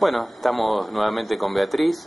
Bueno, estamos nuevamente con Beatriz,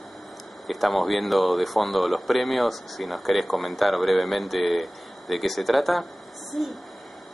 estamos viendo de fondo los premios, si nos querés comentar brevemente de qué se trata. Sí,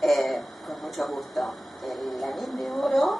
eh, con mucho gusto. El Anil de Oro,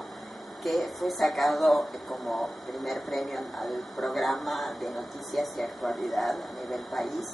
que fue sacado como primer premio al programa de noticias y actualidad a nivel país.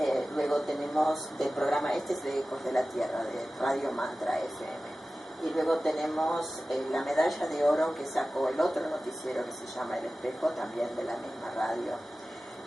Eh, luego tenemos el programa, este es de Ecos de la Tierra, de Radio Mantra FM y luego tenemos eh, la medalla de oro que sacó el otro noticiero que se llama El Espejo, también de la misma radio,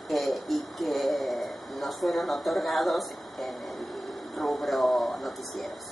eh, y que nos fueron otorgados en el rubro noticieros.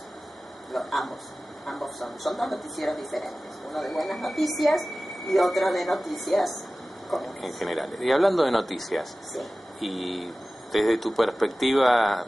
ambos, ambos son, son dos noticieros diferentes, uno de buenas noticias y otro de noticias comunes. En general. Y hablando de noticias, sí. y desde tu perspectiva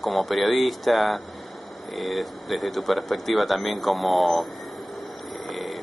como periodista, eh, desde tu perspectiva también como eh,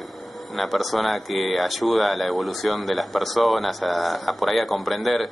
una persona que ayuda a la evolución de las personas, a, por ahí a comprender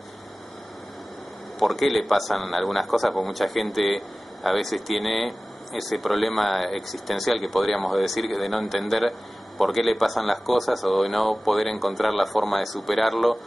por qué le pasan algunas cosas, porque mucha gente a veces tiene ese problema existencial que podríamos decir de no entender por qué le pasan las cosas o de no poder encontrar la forma de superarlo.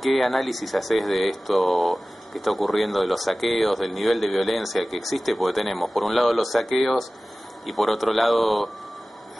¿Qué análisis haces de esto que está ocurriendo de los saqueos, del nivel de violencia que existe, porque tenemos por un lado los saqueos y por otro lado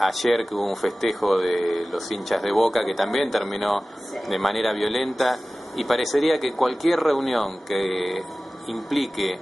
ayer que hubo un festejo de los hinchas de Boca que también terminó de manera violenta y parecería que cualquier reunión que implique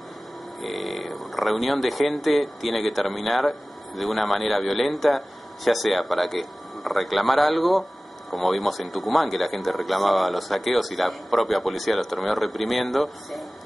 eh, reunión de gente tiene que terminar de una manera violenta, ya sea para que reclamar algo como vimos en Tucumán, que la gente reclamaba los saqueos y la propia policía los terminó reprimiendo,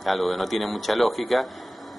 algo que no tiene mucha lógica.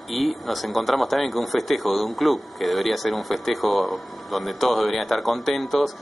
Y nos encontramos también que un festejo de un club, que debería ser un festejo donde todos deberían estar contentos,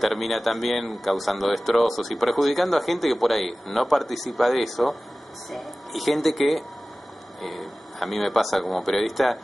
termina también causando destrozos y perjudicando a gente que por ahí no participa de eso y gente que, eh, a mí me pasa como periodista,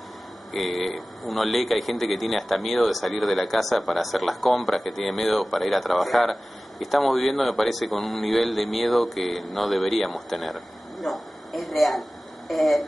que uno lee que hay gente que tiene hasta miedo de salir de la casa para hacer las compras, que tiene miedo para ir a trabajar estamos viviendo, me parece, con un nivel de miedo que no deberíamos tener. No, es real. Eh,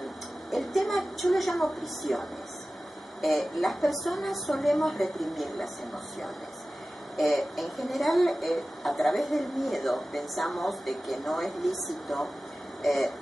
el tema, yo lo llamo prisiones. Eh, las personas solemos reprimir las emociones. Eh, en general, a través del miedo pensamos de que no es lícito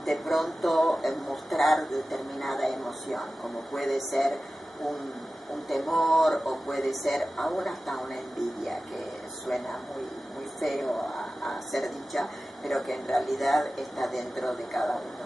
de pronto mostrar determinada emoción, como puede ser un, un temor o puede ser aún hasta una envidia que suena muy feo a, ser dicha, pero que en realidad está dentro de cada uno.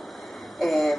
Em,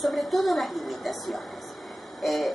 sobre todo las limitaciones. Eh,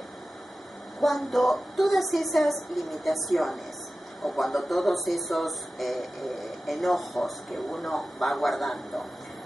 cuando todas esas limitaciones o cuando todos esos eh, eh, enojos que uno va guardando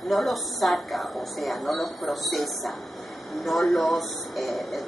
no los saca, o sea, no los procesa, no los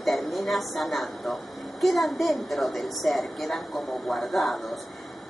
termina sanando, quedan dentro del ser, quedan como guardados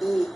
y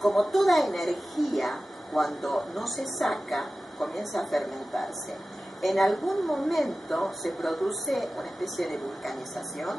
como toda energía, cuando no se saca, comienza a fermentarse. En algún momento se produce una especie de vulcanización,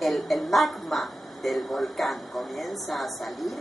el, el magma del volcán comienza a salir,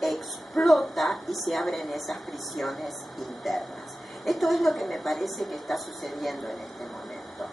explota y se abren esas prisiones internas. Esto es lo que me parece que está sucediendo en este momento.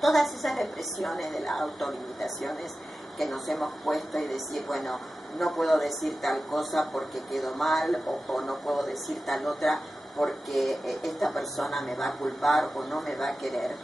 Todas esas represiones de las autolimitaciones que nos hemos puesto y decir, bueno, no puedo decir tal cosa porque quedo mal o, no puedo decir tal otra porque eh, esta persona me va a culpar o no me va a querer.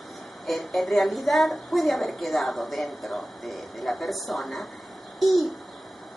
En, realidad puede haber quedado dentro de, la persona y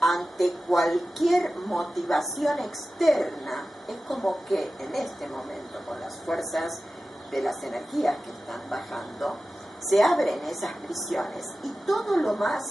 ante cualquier motivación externa es como que en este momento con las fuerzas de las energías que están bajando se abren esas prisiones y todo lo más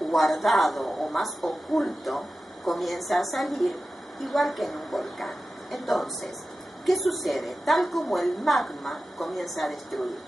guardado o más oculto comienza a salir igual que en un volcán. Entonces, ¿qué sucede? Tal como el magma comienza a destruir.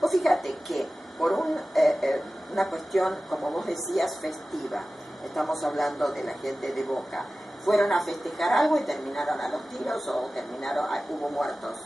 O fíjate que por eh, eh, una cuestión, como vos decías, festiva, estamos hablando de la gente de Boca, fueron a festejar algo y terminaron a los tiros o terminaron, ah, hubo muertos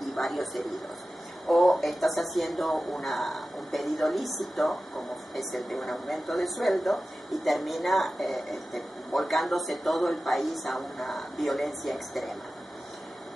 y varios heridos o estás haciendo un pedido lícito, como es el de un aumento de sueldo, y termina eh, este, volcándose todo el país a una violencia extrema.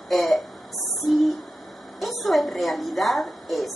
Eh, si eso en realidad es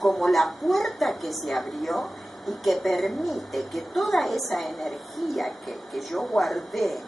como la puerta que se abrió y que permite que toda esa energía que, que yo guardé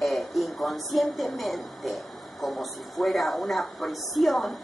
eh, inconscientemente, como si fuera una prisión,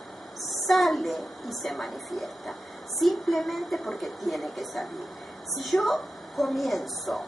sale y se manifiesta, simplemente porque tiene que salir. Si yo comienzo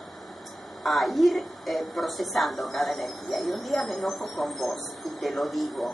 a ir eh, procesando cada energía y un día me enojo con vos y te lo digo,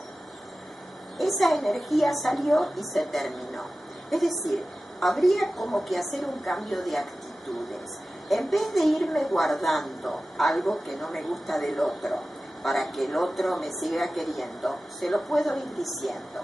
esa energía salió y se terminó. Es decir, habría como que hacer un cambio de actitudes. En vez de irme guardando algo que no me gusta del otro, para que el otro me siga queriendo, se lo puedo ir diciendo.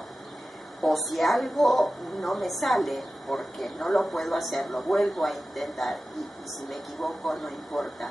O si algo no me sale, porque no lo puedo hacer, lo vuelvo a intentar y, si me equivoco no importa.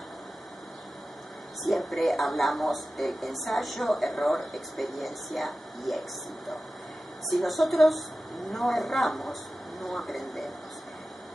Siempre hablamos del ensayo, error, experiencia y éxito. Si nosotros no erramos, no aprendemos.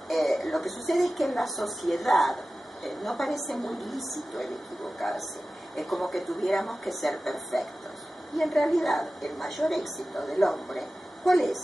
Eh, lo que sucede es que en la sociedad eh, no parece muy lícito el equivocarse. Es como que tuviéramos que ser perfectos. Y en realidad el mayor éxito del hombre, ¿cuál es?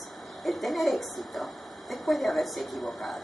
El tener éxito después de haberse equivocado.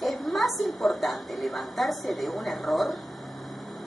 Es más importante levantarse de un error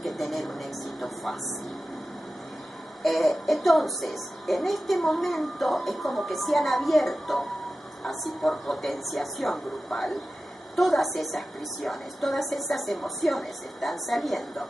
que tener un éxito fácil. Eh, entonces, en este momento es como que se han abierto, así por potenciación grupal, todas esas prisiones, todas esas emociones están saliendo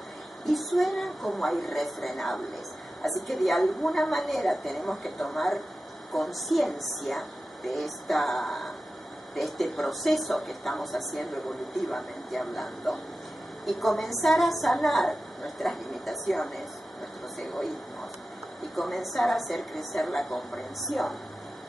y suenan como irrefrenables. Así que de alguna manera tenemos que tomar conciencia de, de este proceso que estamos haciendo evolutivamente hablando y comenzar a sanar nuestras limitaciones, nuestros egoísmos y comenzar a hacer crecer la comprensión.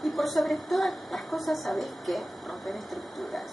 Y por sobre todas las cosas, ¿sabes qué? Romper estructuras.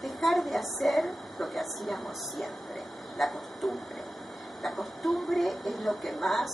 Dejar de hacer lo que hacíamos siempre, la costumbre. La costumbre es lo que más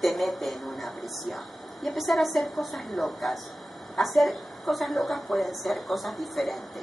te mete en una prisión. Y empezar a hacer cosas locas. Hacer cosas locas pueden ser cosas diferentes,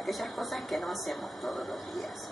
aquellas cosas que no hacemos todos los días.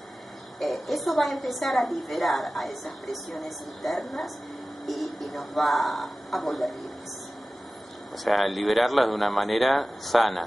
Eh, eso va a empezar a liberar a esas presiones internas y, nos va a volver libres. O sea, liberarlas de una manera sana.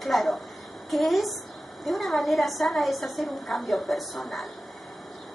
Claro, que es, de una manera sana es hacer un cambio personal.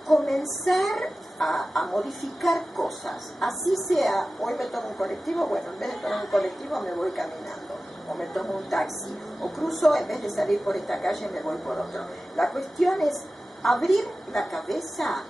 Comenzar a, modificar cosas. Así sea, hoy me tomo un colectivo, bueno, en vez de tomar un colectivo me voy caminando, o me tomo un taxi, o cruzo, en vez de salir por esta calle me voy por otro. La cuestión es abrir la cabeza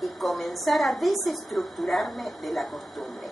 y comenzar a desestructurarme de la costumbre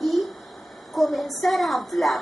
y comenzar a hablar,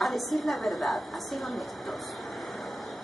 a decir la verdad, a ser honestos,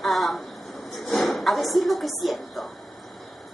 a, a decir lo que siento.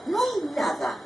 No hay nada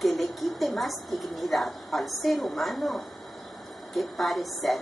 que le quite más dignidad al ser humano que parecer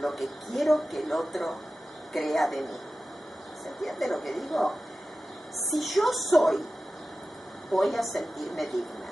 lo que quiero que el otro crea de mí. ¿Se entiende lo que digo? Si yo soy voy a sentirme digna.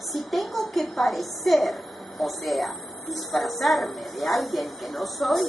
Si tengo que parecer, o sea, disfrazarme de alguien que no soy,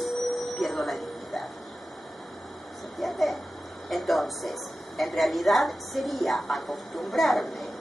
pierdo la dignidad. ¿Se entiende? Entonces, en realidad sería acostumbrarme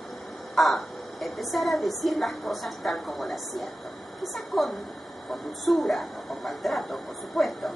a empezar a decir las cosas tal como las siento. Quizás con, con dulzura, no con maltrato, por supuesto,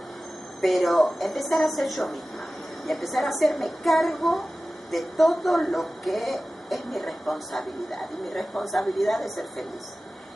pero empezar a ser yo misma y empezar a hacerme cargo de todo lo que es mi responsabilidad y mi responsabilidad es ser feliz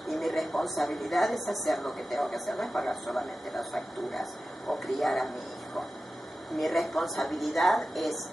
y mi responsabilidad es hacer lo que tengo que hacer, no es pagar solamente las facturas o criar a mi hijo. Mi responsabilidad es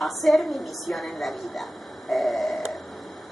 hacer mi misión en la vida, eh,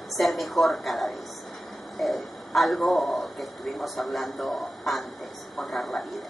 ser mejor cada vez. Eh, algo que estuvimos hablando antes, honrar la vida.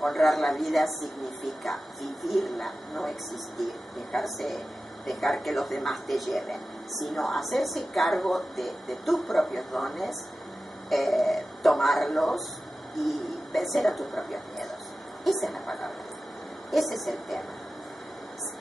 Honrar la vida significa vivirla, no existir, dejarse dejar que los demás te lleven, sino hacerse cargo de, tus propios dones, eh, tomarlos y vencer a tus propios miedos. Esa es la palabra, ese es el tema.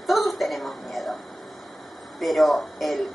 Todos tenemos miedo, pero el,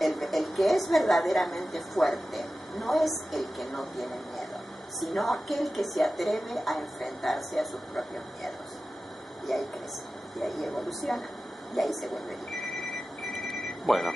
que es verdaderamente fuerte no es el que no tiene miedo, sino aquel que se atreve a enfrentarse a sus propios miedos. Y ahí crece, y ahí evoluciona, y ahí se vuelve libre. Bueno,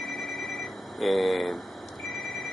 eh,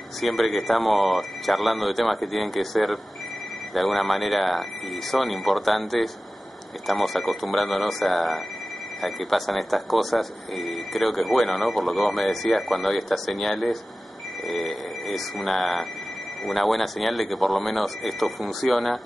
siempre que estamos charlando de temas que tienen que ser de alguna manera y son importantes, estamos acostumbrándonos a, que pasan estas cosas y creo que es bueno, ¿no? Por lo que vos me decías, cuando hay estas señales, eh, es una una buena señal de que por lo menos esto funciona,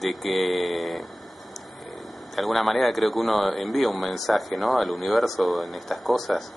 de que eh, de alguna manera creo que uno envía un mensaje ¿no? al universo en estas cosas.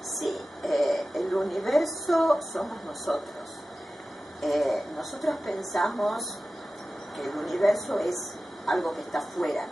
Sí, eh, el universo somos nosotros. Eh, nosotros pensamos que el universo es algo que está fuera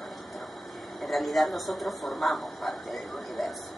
realidad nosotros formamos parte del universo.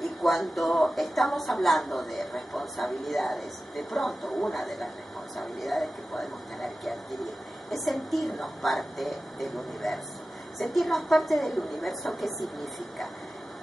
Y cuando estamos hablando de responsabilidades, de pronto una de las responsabilidades que podemos tener que adquirir es sentirnos parte del universo. Sentirnos parte del universo, ¿qué significa?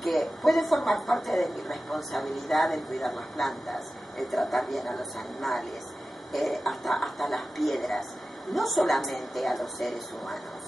Que puede formar parte de mi responsabilidad el cuidar las plantas, el tratar bien a los animales, eh, hasta, hasta las piedras, no solamente a los seres humanos.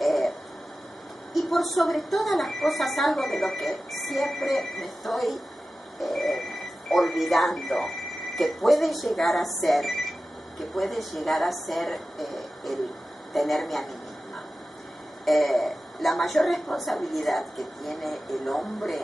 Eh, y por sobre todas las cosas, algo de lo que siempre me estoy eh, olvidando, que puede llegar a ser, que puede llegar a ser el tenerme a mí misma. la mayor responsabilidad que tiene el hombre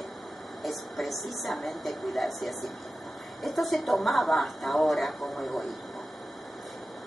es precisamente cuidarse a sí mismo. Esto se tomaba hasta ahora como egoísmo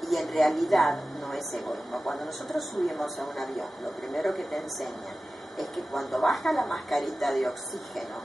y en realidad no es egoísmo. Cuando nosotros subimos a un avión, lo primero que te enseñan es que cuando baja la mascarita de oxígeno,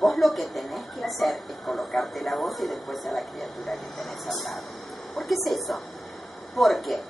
vos lo que tenés que hacer es colocarte la voz y después a la criatura que tenés al lado. ¿Por qué es eso? Porque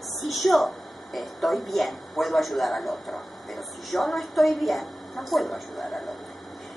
si yo estoy bien, puedo ayudar al otro, pero si yo no estoy bien, no puedo ayudar al otro.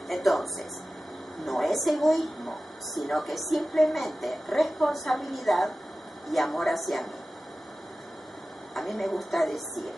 Entonces, no es egoísmo, sino que simplemente responsabilidad y amor hacia mí. A mí me gusta decir,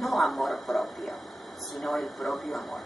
no amor propio, sino el propio amor.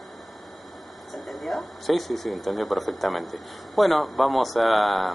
¿Se entendió? Sí, sí, sí, entendió perfectamente. Bueno, vamos a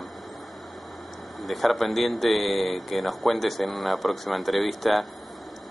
dejar pendiente que nos cuentes en una próxima entrevista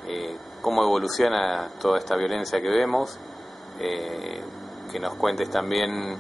eh, cómo evoluciona toda esta violencia que vemos, eh, que nos cuentes también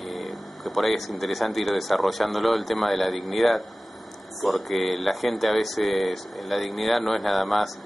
eh, que por ahí es interesante ir desarrollándolo el tema de la dignidad porque la gente a veces, la dignidad no es nada más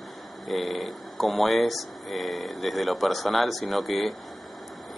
eh, como es eh, desde lo personal, sino que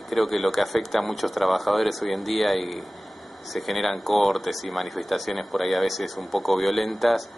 creo que lo que afecta a muchos trabajadores hoy en día y se generan cortes y manifestaciones por ahí a veces un poco violentas,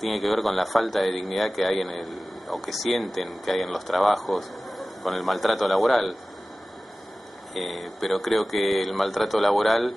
tiene que ver con la falta de dignidad que hay en el, o que sienten que hay en los trabajos, con el maltrato laboral. Eh, pero creo que el maltrato laboral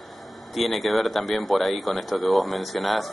tiene que ver también por ahí con esto que vos mencionás,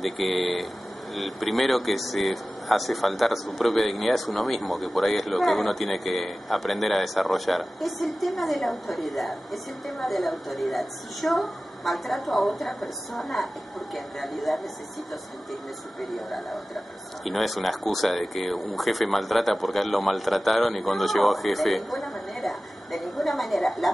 de que el primero que se hace faltar su propia dignidad es uno mismo, que por ahí es lo que uno tiene que aprender a desarrollar. Es el tema de la autoridad, es el tema de la autoridad. Si yo maltrato a otra persona es porque en realidad necesito sentirme superior a la otra persona. Y no es una excusa de que un jefe maltrata porque a él lo maltrataron y cuando llegó a jefe... De ninguna manera, de ninguna manera. La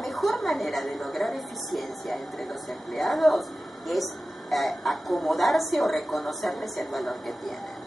mejor manera de lograr eficiencia entre los empleados es eh, acomodarse o reconocerles el valor que tienen.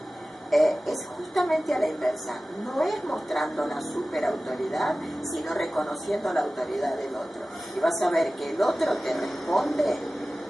Eh, es justamente a la inversa, no es mostrando la superautoridad, sino reconociendo la autoridad del otro. Y vas a ver que el otro te responde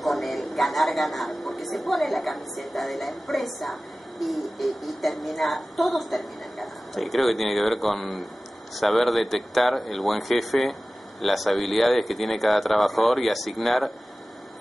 con el ganar-ganar, porque se pone la camiseta de la empresa y, y termina, todos terminan ganando. Sí, creo que tiene que ver con saber detectar el buen jefe, las habilidades que tiene cada trabajador y asignar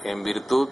en virtud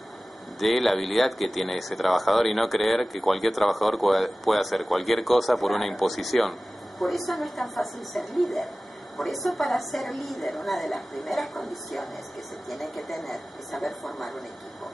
de la habilidad que tiene ese trabajador y no creer que cualquier trabajador pueda, hacer cualquier cosa por una imposición. Por eso no es tan fácil ser líder. Por eso para ser líder una de las primeras condiciones que se tiene que tener es saber formar un equipo.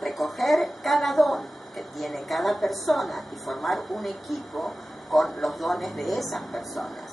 Recoger cada don que tiene cada persona y formar un equipo con los dones de esas personas.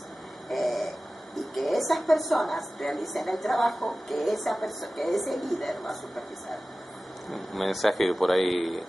Eh, y que esas personas realicen el trabajo que, esa que ese líder va a supervisar mensaje que por ahí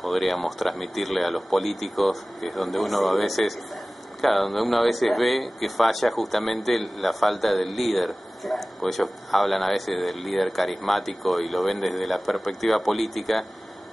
podríamos transmitirle a los políticos, que es donde uno a veces, claro, donde uno a veces ve que falla justamente la falta del líder. Porque ellos hablan a veces del líder carismático y lo ven desde la perspectiva política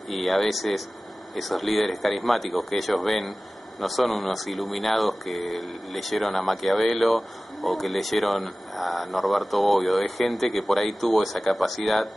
y a veces esos líderes carismáticos que ellos ven no son unos iluminados que leyeron a Maquiavelo o que leyeron a Norberto Bobbio, es gente que por ahí tuvo esa capacidad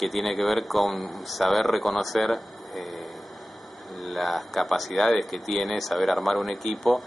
que tiene que ver con saber reconocer eh, las capacidades que tiene, saber armar un equipo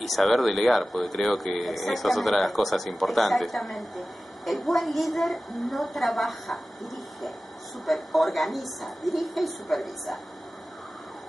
y saber delegar, porque creo que eso es otra de las cosas importantes. Exactamente. El buen líder no trabaja, dirige super, organiza, dirige y supervisa.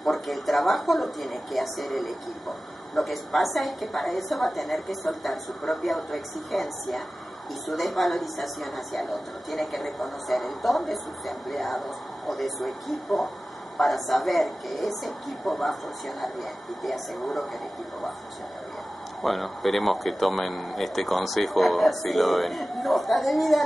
Porque el trabajo lo tiene que hacer el equipo. Lo que pasa es que para eso va a tener que soltar su propia autoexigencia y su desvalorización hacia el otro. Tiene que reconocer el don de sus empleados o de su equipo para saber que ese equipo va a funcionar bien y te aseguro que el equipo va a funcionar bien. Bueno, esperemos que tomen este consejo si lo ven. Nota de vida,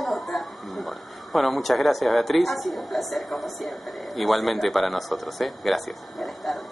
nota. Bueno. bueno, muchas gracias Beatriz. Ha sido un placer como siempre. Igualmente para nosotros, ¿eh? Gracias. Buenas tardes.